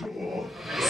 Protector.